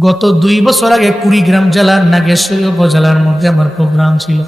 গত দুই বছর আগে কুড়িগ্রাম জেলার নাগেশ্বরী উপজেলার মধ্যে আমার প্রোগ্রাম ছিল।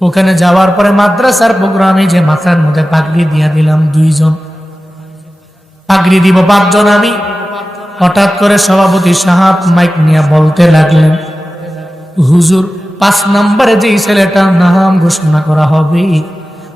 ওখানে যাওয়ার পরে মাদ্রাসার প্রোগ্রামে যে মাথার মধ্যে পাগড়ি দিয়া দিলাম দুইজন। পাগড়ি দিব পাঁচজন আমি। হঠাৎ করে সভাপতি সাহাব মাইক নিয়ে বলতে লাগলেন, হুজুর, পাঁচ নম্বরে যে ছেলেটার নাম ঘোষণা করা হবে,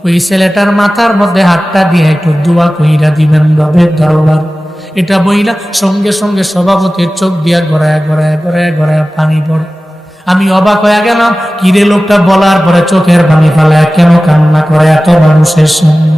ওই ছেলেটার মাথার মধ্যে হাতটা দিয়ে একটু দোয়া কইরা দিবেন রবের দরবার। এটা বইলা সঙ্গে সঙ্গে সভাপতির চোখ দিয়া গড়ায় গড়ায় গড়ায় গড়ায় পানি পড়ে। আমি অবাক হয়ে গেলাম কিরে লোকটা বলার পরে চোখের পানি ফেলায়? কেন কান্না করে এত মানুষের সামনে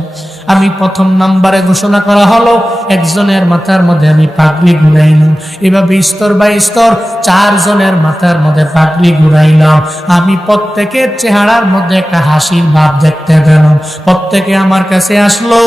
আমি প্রথম নাম্বারে ঘোষণা করা হলো, একজনের মাথার মধ্যে আমি পাগড়ি ঘুরাইলাম। এভাবে স্তর বাই স্তর চারজনের মাথার মধ্যে পাগড়ি ঘুরাইলাম। আমি প্রত্যেকের চেহারার মধ্যে একটা হাসির ভাব দেখতে পেলাম। প্রত্যেকে আমার কাছে আসলো,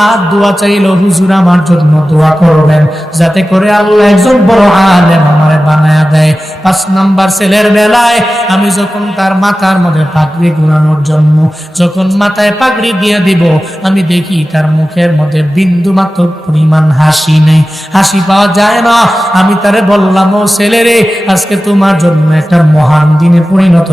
আর দোয়া চাইলো হুজুর আমার জন্য দোয়া করবেন, যাতে করে আল্লাহ একজন বড় আলেম আমারে বানায়া দেয়। পাঁচ নাম্বার ছেলের বেলায় আমি যখন তার মাথার মধ্যে পাগড়ি ঘুরানোর জন্য, যখন মাথায় পাগড়ি দিয়ে দিব, আমি দেখি তার মুখের মধ্যে বিন্দু মাত্র পরিমাণ হাসি নেই। হাসি পাওয়া যায় না। আমি তারে বললাম, ও ছেলে রে আজকে তোমার জন্য একটা মহান দিনে পরিণত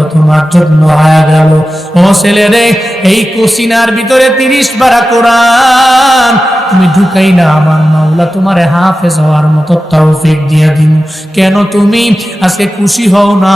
তোমার জন্য হয়ে গেল। ও ছেলে রে এই কুসিনার ভিতরে তিরিশ বারা কোরআন। তুমি ঢুকাই না আমার মাওলা তোমার হাফেজ হওয়ার মতো তৌফিক দিয়ে দিন। কেন তুমি আজকে খুশি হও না?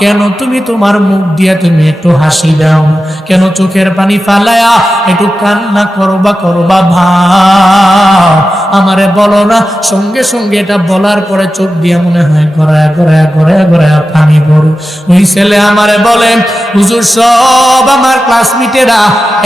কেন তুমি তোমার মুখ দিয়ে তুমি একটু হাসি দাও? কেন চোখের পানি ফালায়া একটু কান্না করবা করবা ভাব? আমারে বলো না, সঙ্গে সঙ্গে এটা বলার পরে চোখ দিয়ে মনে হয় গড়ায় গড়ায় গড়ায় গড়ায় পানি পড়ে ওই ছেলে আমারে বলে, হুজুর, সব আমার ক্লাসমেটেরা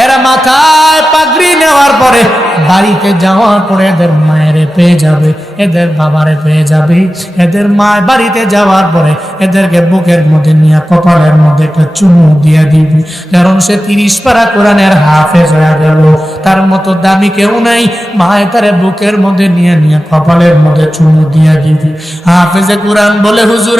এরা মাথায় পাগড়ি নেওয়ার পরে বাড়িতে যাওয়ার পরে এদের মায়েরে পেয়ে যাবে, এদের বাবারে পেয়ে যাবে। এদের মা বাড়িতে যাওয়ার পরে এদেরকে বুকের মধ্যে নিয়ে কপালের মধ্যে একটা চুমু দিয়ে দিবি। কারণ সে তিরিশ পারা কোরআনের হাফেজ হয়ে গেল। তার মতো দামি কেউ নাই। মায়ের তারে বুকের মধ্যে নিয়ে নিয়ে কপালের মধ্যে চুমু দিয়ে দিবি। হাফেজে কোরআন বলে, হুজুর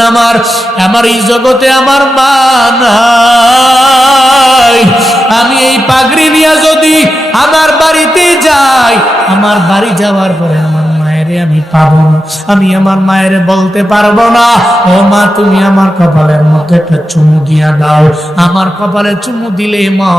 আমার আমার এই জগতে আমার মা নাই। আমি এই পাগড়ি নিয়ে যদি আমার বাড়িতে যাই। আমার বাড়ি যাওয়ার পরে আমার মায়েরে আমি পাবো না, আমি আমার মায়েরে বলতে পারব না। ও মা, তুমি আমার কপালের মধ্যে একটা চুমু দিয়া দাও। আমার কপালে চুমু দিলে মা,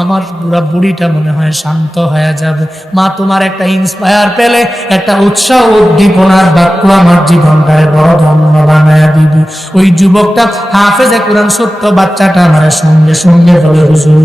আমার পুরা বুড়িটা মনে হয় শান্ত হয়ে যাবে। মা, তোমার একটা ইন্সপায়ার পেলে, একটা উৎসাহ, উদ্দীপনার বাক্য আমার জীবনটারে বড় ধন্য বানায় দিবি। ওই যুবকটা হাফেজে কোরআন ছোট্ট বাচ্চাটা আমার সঙ্গে সঙ্গে বলে, হুজুর,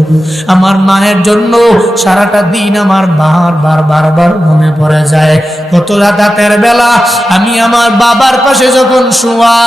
আমার মায়ের জন্য সারাটা দিন আমার বার বার বারবার মনে পড়ে যায়। কত রাতের বেলা আমি আমার বাবার পাশে যখন শোয়া,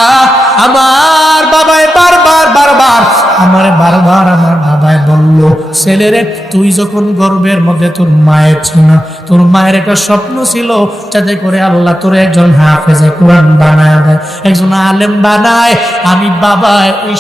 আমার বাবায় বারবার বারবার, আমার বারবার, আমার বাবাই বলল ছেলেরে, তুই যখন গর্বের মধ্যে তোর মায়ের ছিল, তোর মায়ের একটা স্বপ্ন ছিল, যাতে করে আল্লাহ তোর একজন হাফেজে কোরআন বানায় দেয়, একজন আলেম বানায়, আমি বাবা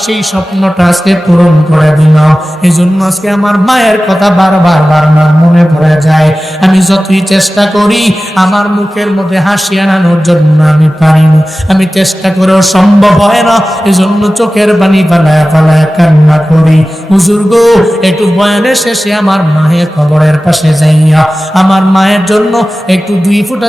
সেই স্বপ্নটা আজকে পূরণ করে দিলাম এই জন্য আজকে আমার মায়ের কথা বারবার বারবার মনে পড়ে যায়। আমি যতই চেষ্টা করি, আমার মুখের মধ্যে হাসি আনানোর জন্য আমি পারি না। আমি চেষ্টা করেও সম্ভব হয় না এই জন্য চোখের পানি পালায় পালায় কান্না করি। হুজুর গো একটু বয়ানের শেষে আমার মায়ের কবরের পাশে যাইয়া আমার মায়ের জন্য একটু দুই ফুটা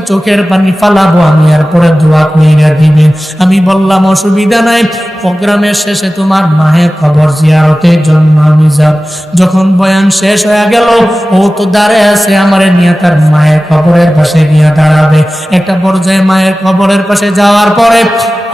চোখের পানি ফালাবো, আমি এরপরে দোয়া কইরা দিবেন। আমি বললাম, অসুবিধা নাই, প্রোগ্রামের শেষে তোমার মায়ের খবর জিয়ারতের জন্য আমি যাব। যখন বয়ান শেষ হয়ে গেল, ও তো দাঁড়ায় আছে, আমারে নিয়ে তার মায়ের কবরের পাশে গিয়ে দাঁড়াবে। একটা পর্যায়ে মায়ের কবরের পাশে যাওয়ার পরে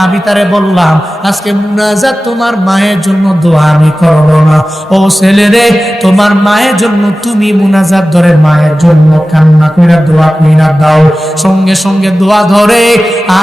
আমি তারে বললাম, আজকে মুনাজাত তোমার মায়ের জন্য দোয়া আমি করব না। ও ছেলে রে, তোমার মায়ের জন্য তুমি মুনাজাত ধরে মায়ের জন্য কান্না কইরা দোয়া কইরা দাও। সঙ্গে সঙ্গে দোয়া ধরে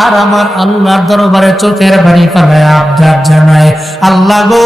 আর আমার আল্লাহর দরবারে চোখের বাড়ি ফেলায় আবদার জানায়, আল্লাহ গো,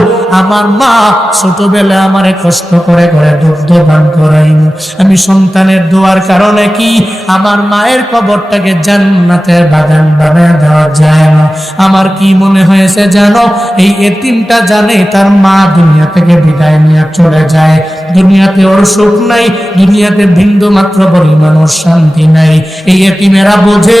আমার মা ছোটবেলায় আমারে কষ্ট করে করে দুগ্ধ পান করাইন আমি সন্তানের দোয়ার কারণে কি আমার মায়ের কবরটাকে জান্নাতের বাগান বানায় দেওয়া যায় না? আমার কি মনে হয়েছে জানো? এই এতিমটা জানে তার মা দুনিয়া থেকে বিদায় নিয়ে চলে যায়। দুনিয়াতে ওর সুখ নাই, দুনিয়াতে বিন্দু মাত্র পরিমাণ ওর শান্তি নাই। এই এতিমেরা বোঝে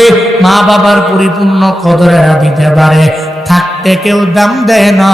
মা বাবার পরিপূর্ণ কদরেরা দিতে পারে থাকতে কেউ দাম দেয় না,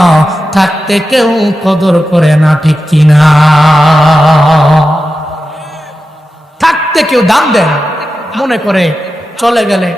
থাকতে কেউ কদর করে না, ঠিক কিনা? থাকতে কেউ দাম দেয় মনে করে চলে গেলে,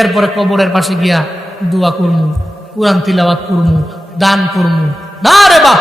এরপরে কবরের পাশে গিয়া দোয়া করমু, কোরআন তিলাওয়াত করমু, দান করমু। না রে বাপ!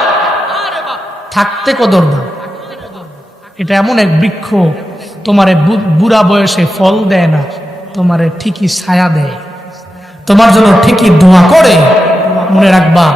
থাকতে কদর দাও এটা এমন এক বৃক্ষ, তোমারে বু- বুড়া বয়সে ফল দেয় না, তোমারে ঠিকই ছায়া দেয়। তোমার জন্য ঠিকই দোয়া করে। মনে রাখবা,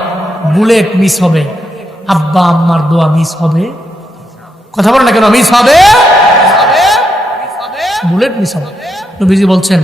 বুলেট মিস হবে। আব্বা, আম্মার দোয়া মিস হবে। কথা বলে না কেন, মিস হবে? বুলেট মিস হবে। নবীজি বলছেন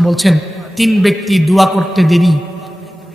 বলছেন, তিন ব্যক্তি দোয়া করতে দেরি,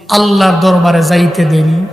আল্লাহর দরবারে যাইতে দেরি।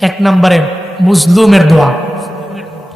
এক নম্বরে মুজলুমের দোয়া।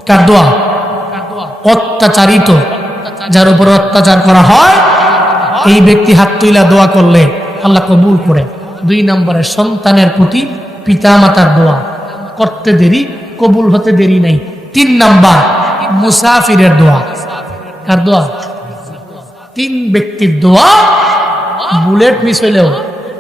কার দোয়া? অত্যাচারিত, যার উপর অত্যাচার করা হয়, এই ব্যক্তি হাত তুইলা দোয়া করলে আল্লাহ কবুল করে। দুই নম্বরে সন্তানের প্রতি পিতা মাতার দোয়া। করতে দেরি কবুল হতে দেরি নাই। তিন নাম্বার মুসাফিরের দোয়া। কার দোয়া? তিন ব্যক্তির দোয়া। বুলেট মিস হইলেও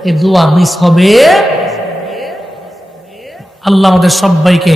এই দোয়া মিস হবে। আল্লাহ আমাদের সবাইকে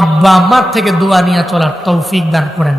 আব্বা আম্মার থেকে দোয়া নিয়ে চলার তৌফিক দান করেন।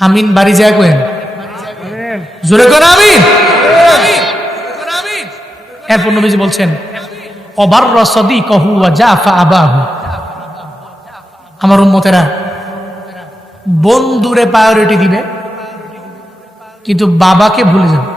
আমিন বাড়ি যায় কেন জোরে করে আমিন। এরপর নবীজি বলছেন অবার রসদি কহু জাফা আবাহু। আমার উম্মতেরা বন্ধুরে প্রায়োরিটি দিবে, কিন্তু বাবাকে ভুলে যাবে।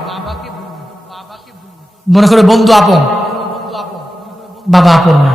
মনে করে বন্ধু আপন, বাবা আপন না।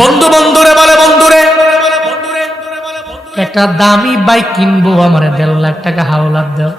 বন্ধু বন্ধুরে বলে বন্ধুরে, একটা দামি বাইক কিনবো আমার, দেড় লাখ টাকা হাওলার দেও।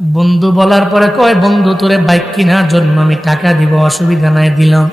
বন্ধু বলার পরে কয়, বন্ধু, তোরে বাইক কেনার জন্য আমি টাকা দিব, অসুবিধা নাই, দিলাম।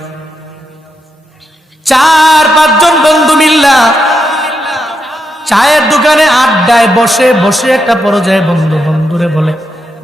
চার, পাঁচজন বন্ধু মিল্লা চায়ের দোকানে আড্ডায় বসে বসে একটা পর্যায়ে বন্ধু, বন্ধুরে বলে,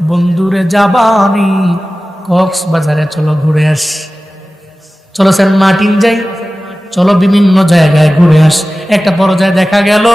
বন্ধুরে যাবানি কক্সবাজারে, চলো ঘুরে আস। চলো স্যার মার্টিন যাই, চলো বিভিন্ন জায়গায় ঘুরে আস। একটা পর্যায়ে দেখা গেল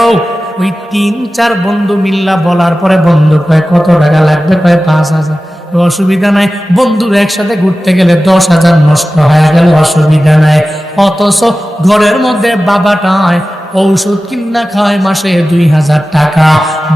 ওই তিন, চার বন্ধু মিল্লা বলার পরে বন্ধু কয়, কত টাকা লাগবে? কয়, পাঁচ হাজার। অসুবিধা নাই। বন্ধুরা একসাথে ঘুরতে গেলে দশ হাজার নষ্ট হয়ে গেল, অসুবিধা নাই। অথচ ঘরের মধ্যে বাবাটায় ঔষধ কিনা খায় মাসে দুই হাজার টাকা।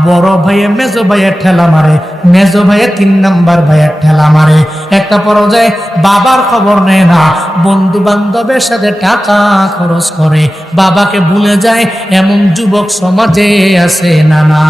বড় ভাইয়ে, মেজো ভাইয়ের ঠেলা মারে, মেজো ভাইয়ে তিন নাম্বার ভাইয়ের ঠেলা মারে। একটা পর্যায়ে বাবার খবর নেয় না বন্ধু বান্ধবের সাথে টাকা খরচ করে। বাবাকে ভুলে যায় এমন যুবক সমাজে আছে না না।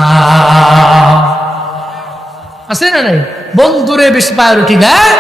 আছে না নাই? বন্ধুরে বেশি প্রায়োরিটি দেয়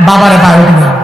বাবারে প্রায়োরিটি দেয়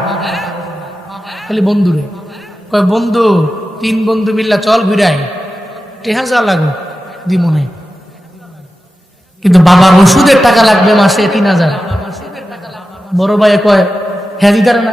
খালি বন্ধুরে। কয়, বন্ধু তিন বন্ধু মিল্লা, চল ঘুরাই টেহা যা লাগো, দিমনে। কিন্তু বাবার ওষুধের টাকা লাগবে মাসে তিন হাজার। বড় ভাই কয় হ্যাঁ না।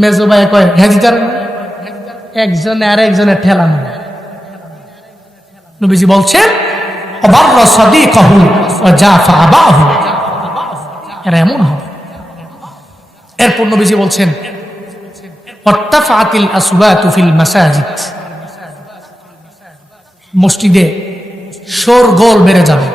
মেজো ভাই কয় হ্যাঁ না। একজনে আর একজনের ঠেলা মারে নবীজি বলছেন অবার্র সাদিকাহু ওয়া জাফা আবাহু। এরা এমন হবে। এরপর নবীজি বলছেন অর্তাফাতিল আসওয়াতু ফিল মাসাজিদ। মসজিদে শোরগোল বেড়ে যাবে।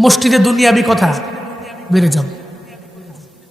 মসজিদে দুনিয়াবি কথা বেড়ে যাবে।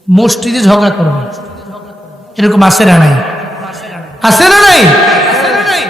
মসজিদে ঝগড়া করবে। এরকম আছে না নাই? আছে না নাই?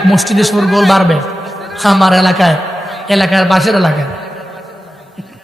মসজিদে শোরগোল বাড়বে। আমার এলাকায়, এলাকার পাশের এলাকায়।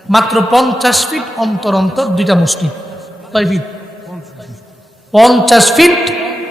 মাত্র পঞ্চাশ ফিট অন্তর অন্তর দুইটা মসজিদ। কয় পঞ্চাশ ফিট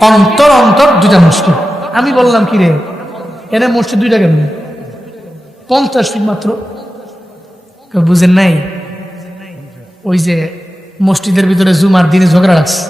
অন্তর অন্তর দুইটা মসজিদ। আমি বললাম, কি রে? এনে মসজিদ দুইটা কেমন? পঞ্চাশ ফিট মাত্র। বুঝেন নাই? ওই যে মসজিদের ভিতরে জুমার দিনে ঝগড়া লাগছে।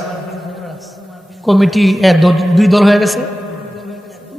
কমিটি দুই দল হয়ে গেছে।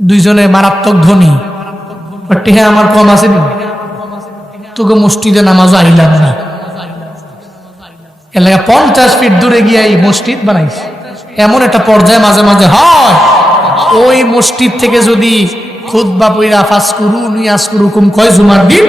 দুইজনে মারাত্মক ধনী। টেহা আমার কম আছে তোকে মসজিদে নামাজও আইলাম না। এলাকা পঞ্চাশ ফিট দূরে গিয়ে এই মসজিদ বানাইছে। এমন একটা পর্যায়ে মাঝে মাঝে হয়। ওই মসজিদ থেকে যদি খুদ বা পইরা ফাস করু নিয়াস করু কুম কয় জুমার দিন?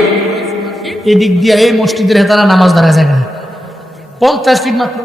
এদিক দিয়ে এই মসজিদের হেতারা নামাজ দাঁড়ায় যায় না। পঞ্চাশ ফিট মাত্র।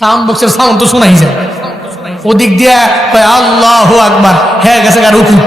সাউন্ড বক্সের সাউন্ড তো শোনাই যায়। ওদিক দিয়ে কয়, আল্লাহ আকবার। হ্যাঁ গেছে গা রুকুত।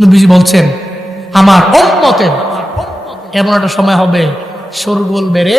নবীজি বলছেন, আমার উম্মতের এমন একটা সময় হবে সরগোল বেড়ে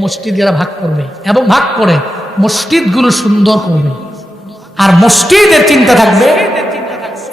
মসজিদ এরা ভাগ করবে এবং ভাগ করে মসজিদগুলো সুন্দর করবে। আর মসজিদের চিন্তা থাকবে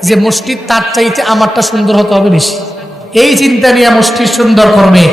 যে মসজিদ তার চাইতে আমারটা সুন্দর হতে হবে বেশি। এই চিন্তা নিয়ে মসজিদ সুন্দর করবে।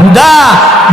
হুদা।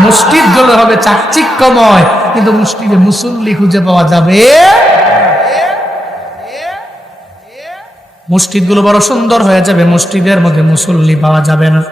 মসজিদগুলো হবে চাকচিক্যময়, কিন্তু মসজিদে মুসল্লি খুঁজে পাওয়া যাবে। মসজিদগুলো বড় সুন্দর হয়ে যাবে, মসজিদের মধ্যে মুসল্লি পাওয়া যাবে না।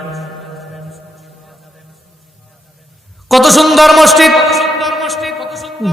সুন্দর মসজিদ।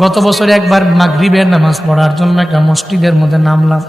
গত বছর একবার মাগরিবের নামাজ পড়ার জন্য একটা মসজিদের মধ্যে নামলাম।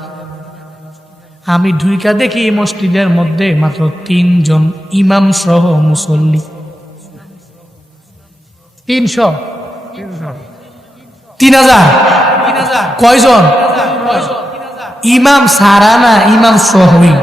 আমি ঢুইকা দেখি মসজিদের মধ্যে মাত্র তিনজন ইমাম সহ মুসল্লি। তিনশো? তিন হাজার? কয়জন? ইমাম সারা না ইমাম সহই?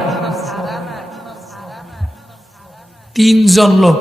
তিনজন লোক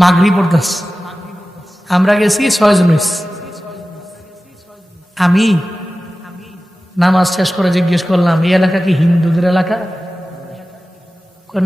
মাগরি পড়তেছে। আমরা গেছি ছয়জন আমি নামাজ শেষ করে জিজ্ঞেস করলাম, এই এলাকা কি হিন্দুদের এলাকা?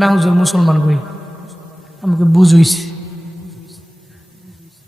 না হুজুর, মুসলমান কই? আমাকে বুঝুইছে।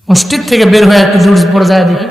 মসজিদ থেকে বের হয়ে একটু দূর পরে যায় দেখি।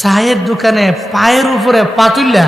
চায়ের দোকানে পায়ের উপরে পাতুল্লা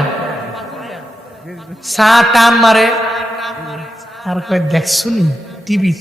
চা টান মারে। আর কয় দেখছুনি টিভি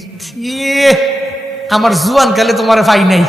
আমার জুয়ান কালে তোমার পাই নাই।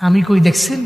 আমি কই দেখছেন?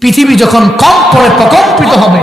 পৃথিবী যখন কম পরে প্রকম্পিত হবে,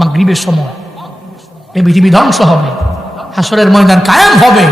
মাগরিবের সময় এই পৃথিবী ধ্বংস হবে হাসরের ময়দান কায়াম হবে,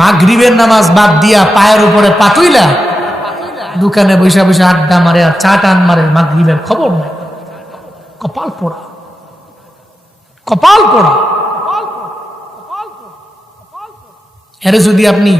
মাগরিবের নামাজ বাদ দিয়া পায়ের উপরে পাতুইলা দোকানে বসে বসে আড্ডা মারে আর চা টান মারে, মাগরিবের খবর নাই। কপাল পোড়া। কপাল পোড়া। এর যদি আপনি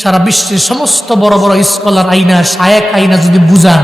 সারা বিশ্বের সমস্ত বড় বড় স্কলার আইনা শায়েক আইনা যদি বুঝান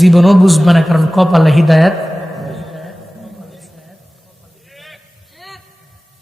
জীবনও বুঝবে না, কারণ কপালে হৃদায়ত।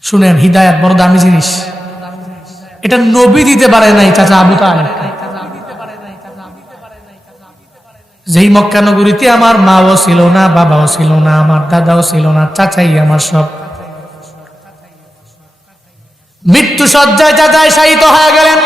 শুনেন, হৃদায়ত বড় দামি জিনিস। এটা নবী দিতে পারে নাই, চাচা আবু তালেব। যেই মক্কা নগরীতে আমার মাও ছিল না, বাবাও ছিল না, আমার দাদাও ছিল না, চাচাই আমার সব। মৃত্যু সজ্জায় চাচাই শায়িত হয়ে গেলেন।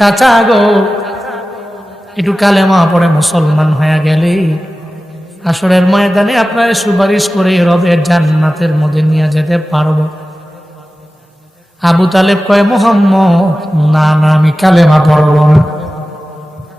চাচা গো, একটু কালেমা পড়ে মুসলমান হয়ে গেলে আসরের ময়দানে আপনার সুপারিশ করে রবের জান্নাতের মধ্যে নিয়ে যেতে পারব। আবু তালেব কয়, মোহাম্মদ, না না, আমি কালেমা পড়ব না।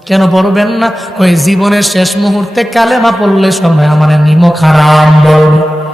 কেন পড়বেন না? ওই জীবনের শেষ মুহূর্তে কালেমা পড়লে সময় আমার নিমো খারাপ বলবে।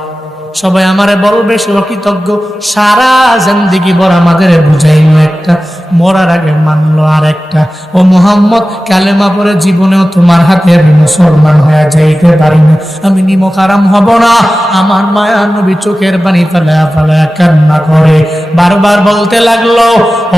সবাই আমারে বলবে সে অকৃতজ্ঞ সারা জিন্দিগি বর আমাদের বুঝাইলো একটা, মরার আগে মানলো আর একটা ও মোহাম্মদ, কালেমা পরে জীবনেও তোমার হাতে আমি মুসলমান হয়ে যাইতে পারি না আমি নিমক আরাম হব না। আমার মায়া নবী চোখের পানি ফেলা ফেলা কান্না করে। বারবার বলতে লাগল,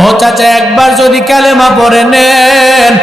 ও চাচা একবার যদি কালেমা পরে নেন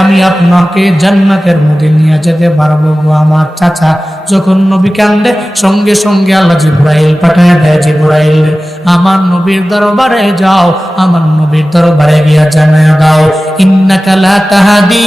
আমি আপনাকে জান্নাতের মধ্যে নিয়ে যেতে পারব গো আমার চাচা। যখন নবী কান্দে, সঙ্গে সঙ্গে আল্লাহ জিব্রাইল পাঠায় দেয়, জিব্রাইল, আমার নবীর দরবারে যাও, আমার নবীর দরবারে গিয়া জানায় দাও। ইন্নাকা লা তাহাদি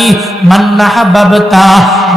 মান আহবাবতা,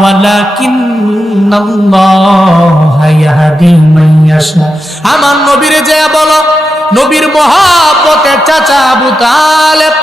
ওয়ালাকিন্নাল্লাহা ইয়াহদি মান ইয়াশা। আমার নবীরে যে বলো, নবীর মহাপতের চাচা আবু তালেব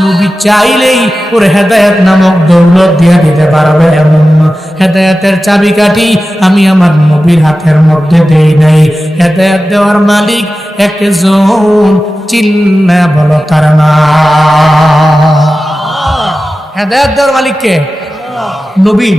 নবী চাইলেই ওর হেদায়ত নামক দৌলত দিয়ে দিতে পারবে এমন না। হেদায়তের চাবিকাঠি আমি আমার নবীর হাতের মধ্যে দেই নাই। হেদায়ত দেওয়ার মালিক একজন চিল্লা বলো তার না হেদায়ত দেওয়ার মালিক কে? নবী,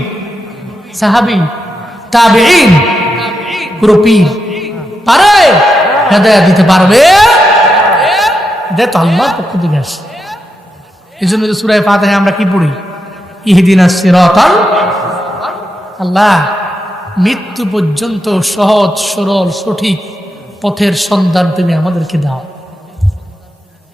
সাহাবি তাবেইন পুরো পীর, হেদায়ত দিতে পারবে? এটা তো আল্লাহর পক্ষ থেকে আসে। এই জন্য যে সুরায় ফাতেহে আমরা কি পড়ি? ইহদিন সিরাতাল আল্লাহ মৃত্যু পর্যন্ত সহজ সরল সঠিক পথের সন্ধান তুমি আমাদেরকে দাও।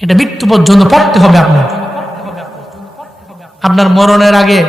এটা মৃত্যু পর্যন্ত পড়তে হবে আপনার আপনার মরণের আগে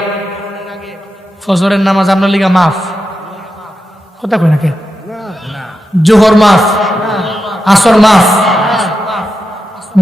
ফজরের নামাজ আপনার লিগা মাফ। কথা কই নাকি জোহর মাফ আসর মাফ।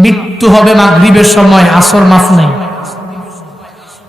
মৃত্যু হবে মাগরিবের সময়, আসর মাফ নাই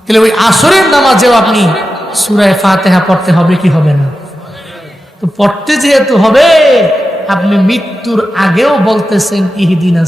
তাহলে ওই আসরের নামাজেও আপনি সুরায় ফাতেহা পড়তে হবে কি হবে না? তো পড়তে যেহেতু হবে, আপনি মৃত্যুর আগেও বলতেছেন, ইহদিনা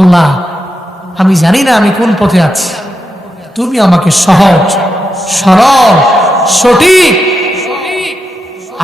আল্লাহ, আমি জানি না আমি কোন পথে আছি। তুমি আমাকে সহজ, সরল, সঠিক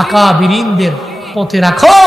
আকা বিরিনদের পথে রাখো।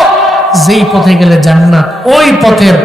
যেই পথে গেলে জান্নাত, ওই পথের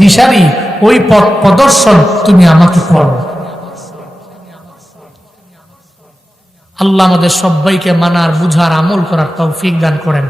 দিশারি, ওই পথ প্রদর্শন তুমি আমাকে করো। আল্লাহ আমাদের সবাইকে মানার, বুঝার, আমল করার তৌফিক দান করেন।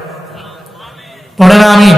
পড়ে না আমি?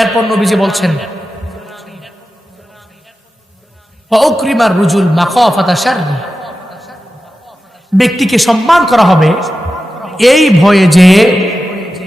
এরপর নবীজি বলছেন অক্রিমার রুজুল মাখাফাতা শাররি। ব্যক্তিকে সম্মান করা হবে, এই ভয়ে যে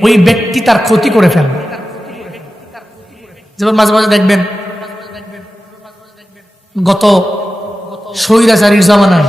ওই ব্যক্তি তার ক্ষতি করে ফেলবে। যেমন মাঝে মাঝে দেখবেন, গত স্বৈরাচারীর জামানায়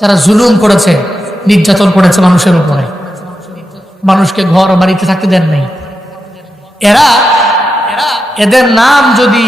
যারা জুলুম করেছে, নির্যাতন করেছে মানুষের উপরে। মানুষকে ঘর বাড়িতে থাকতে দেন নাই। এরা, এদের নাম যদি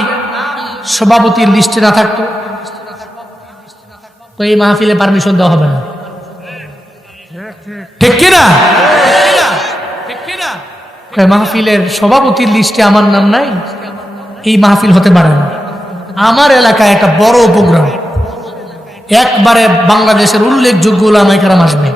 সভাপতির লিস্টে না থাকতো, তো এই মাহফিলে পারমিশন দেওয়া হবে না। ঠিক কিনা? মাহফিলের সভাপতির লিস্টে আমার নাম নাই? এই মাহফিল হতে পারে না। আমার এলাকায় একটা বড় প্রোগ্রাম একবারে বাংলাদেশের উল্লেখযোগ্য ওলামাইকারাম আসবে।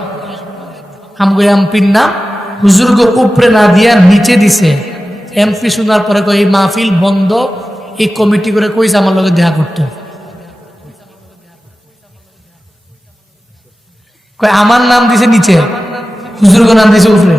আমগো এমপির নাম হুজুর্গ উপরে না দিয়া নিচে দিছে। এমপি শোনার পরে কই এই মাহফিল বন্ধ। এই কমিটি করে কইছে আমার লগে দেখা করতে। কয়, আমার নাম দিছে নিচে। হুজুর্গ নাম দিছে উপরে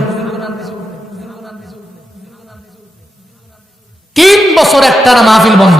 তিন বছর একটা না মাহফিল বন্ধ।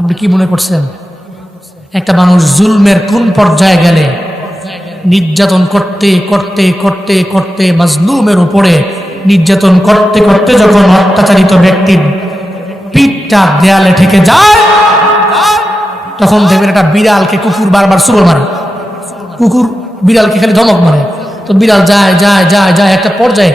আপনি কি মনে করছেন? একটা মানুষ জুলমের কোন পর্যায়ে গেলে নির্যাতন করতে করতে করতে করতে মাজলুমের উপরে নির্যাতন করতে করতে যখন অত্যাচারিত ব্যক্তির পিঠটা দেয়ালে ঠেকে যায়, তখন দেখবেন একটা বিড়ালকে কুকুর বারবার সুবর মারে। কুকুর বিড়ালকে খালি ধমক মারে। তো বিড়াল যায় যায় যায় যায় একটা পর্যায়ে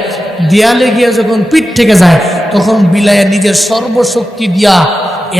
দেয়ালে গিয়ে যখন পিঠ থেকে যায়, তখন বিলায়া নিজের সর্বশক্তি দিয়া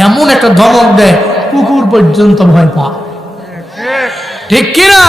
এমন একটা ধমক দেয়, কুকুর পর্যন্ত ভয় পায়। ঠিক কিনা?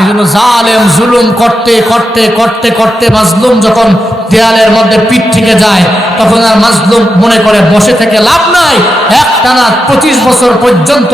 এই জন্য জালেম জুলুম করতে করতে করতে করতে মাজলুম যখন দেয়ালের মধ্যে পিঠ থেকে যায়, তখন আর মাজলুম মনে করে বসে থেকে লাভ নাই। এক টানা পঁচিশ বছর পর্যন্ত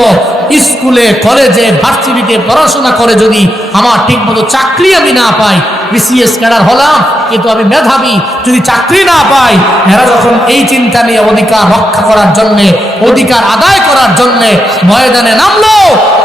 স্কুলে, কলেজে, ভার্সিটিতে পড়াশোনা করে যদি আমার ঠিক মতো চাকরি আমি না পাই বিসিএস ক্যাডার হলাম, কিন্তু আমি মেধাবী। যদি চাকরি না পাই, এরা যখন এই চিন্তা নিয়ে অধিকার রক্ষা করার জন্যে, অধিকার আদায় করার জন্যে ময়দানে নামলো,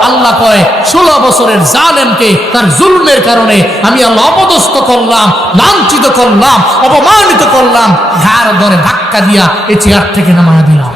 আল্লাহ কয়, ষোলো বছরের জালেমকে তার জুলমের কারণে আমি আল্লাহ অপদস্থ করলাম, লাঞ্ছিত করলাম, অপমানিত করলাম, ঘাড় ধরে ধাক্কা দিয়া এই চেয়ার থেকে নামা দিলাম।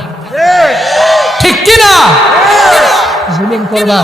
ঠিক কিনা? জুলুম করবা,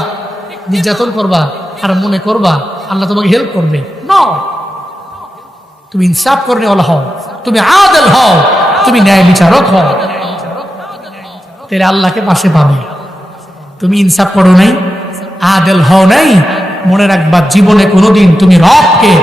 নির্যাতন করবা, আর মনে করবা, আল্লাহ তোমাকে হেল্প করবে। নয়। তুমি ইনসাফ করনে ওলা হও, তুমি আদেল হও, তুমি ন্যায় বিচারক হও। তেরে আল্লাহকে পাশে পাবে। তুমি ইনসাফ করো নাই, আদেল হও নাই, মনে রাখবা জীবনে কোনোদিন তুমি রবকে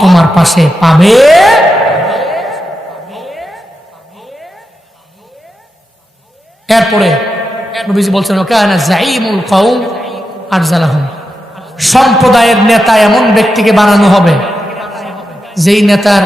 তোমার পাশে পাবে। এরপরে বলছেন জাইমুল জালাহুম সম্প্রদায়ের নেতা এমন ব্যক্তিকে বানানো হবে যেই নেতার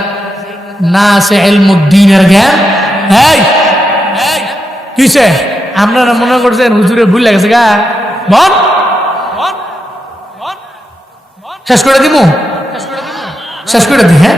না আছে এলমুদ্দিনের জ্ঞান কিসে? আপনারা মনে করছেন হুজুরে ভুল লাগেছে গা? বল। শেষ করে দিব শেষ করে দি হ্যাঁ?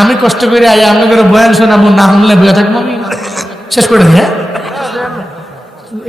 আমি কষ্ট করে আই আপনাদের বয়ান শোনাবো, না শুনলে বয়ে থাকব আমি। শেষ করে দি হ্যাঁ?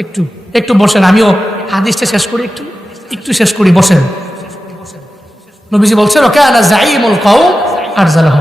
একটু একটু বসেন, আমিও হাদিসটা শেষ করি, একটু একটু শেষ করি, বসেন। নবীজি বলছেন ওকে আনা জাইমুল কাউ আর জালাহ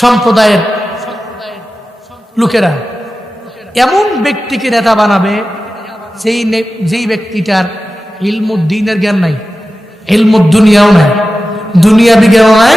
সম্প্রদায়ের লোকেরা এমন ব্যক্তিকে নেতা বানাবে সেই যেই ব্যক্তিটার ইলমুদ্দিনের জ্ঞান নাই, ইলমুদ্দুনিয়াও নাই দুনিয়া বিজ্ঞানও নাই,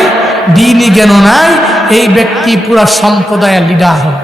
দিনই জ্ঞানও নাই, এই ব্যক্তি পুরা সম্প্রদায়ের লিডার হবে।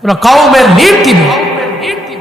পুরা কওমের লিড দিবে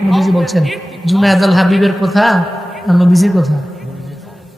নবীজি বলছেন, জুনায়দ আল হাবিবের কথা আর নবীজির কথা?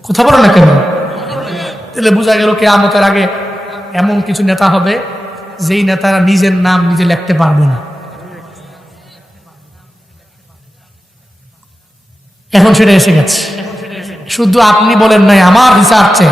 কথা বলো না কেন? তাহলে বোঝা গেল কে আমতের আগে এমন কিছু নেতা হবে, যেই নেতারা নিজের নাম নিজে লিখতে পারবে না। এখন সেটা এসে গেছে। শুধু আপনি বলেন নাই, আমার রিসার্চে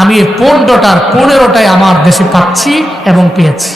আমি পনেরোটার পনেরোটাই আমার দেশে পাচ্ছি এবং পেয়েছি।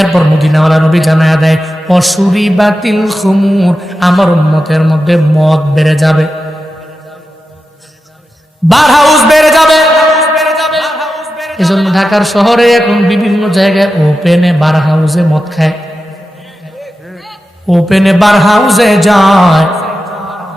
এরপর মদিনাওয়ালা নবী জানায়া দেয়, অসুরি বাতিল খুমুর, আমার উন্মতের মধ্যে মদ বেড়ে যাবে। বার হাউস বেড়ে যাবে। এজন্য ঢাকার শহরে এখন বিভিন্ন জায়গায় ওপেনে বার হাউসে মদ খায়। ওপেনে বার হাউসে যায়।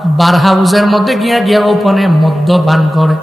বার হাউসের মধ্যে গিয়া গিয়া ওপেনে মদ্যপান করে।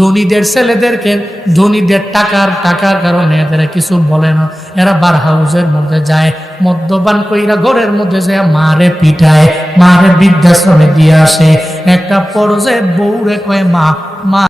ধনীদের ছেলেদেরকে ধনীদের টাকার টাকার কারণে এদের কিছু বলে না। এরা বার হাউসের মধ্যে যায়, মদ্যপান কইরা ঘরের মধ্যে যায়, মারে পিঠায় মারে বৃদ্ধাশ্রমে দিয়ে আসে। একটা পরজে বউরে কয়, মা মা